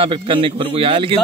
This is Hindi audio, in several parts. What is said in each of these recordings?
व्यक्त करने को कोई आया लेकिन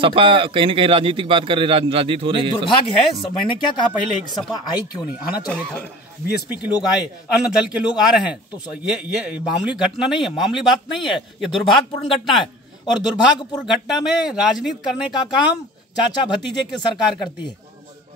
सपा कहीं न कहीं राजनीतिक बात कर रही राज- राजनीति हो रही है दुर्भाग्य है मैंने क्या कहा पहले एक सपा आई क्यों नहीं? आना चाहिए था। बीएसपी के लोग आए अन्य दल के लोग आ रहे हैं। तो ये ये मामूली घटना नहीं है मामूली बात नहीं है। ये दुर्भाग्यपूर्ण घटना है। और दुर्भाग्यपूर्ण घटना में राजनीति करने का काम चाचा भतीजे की सरकार करती है।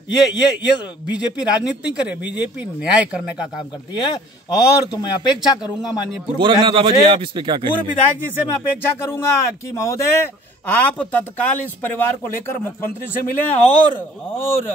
ये ये ये बीजेपी राजनीति नहीं करे बीजेपी न्याय करने का काम करती है और तो मैं अपेक्षा करूँगा माननीय पूर्व बाबा जी, आप इस पे क्या पूर्व विधायक जी से मैं अपेक्षा करूँगा कि महोदय आप तत्काल इस परिवार को लेकर मुख्यमंत्री से मिले और और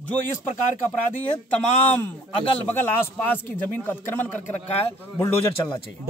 जो इस प्रकार का अपराधी है तमाम अगल बगल आसपास की ज़मीन का अतिक्रमण करके रखा है बुलडोजर चलना चाहिए।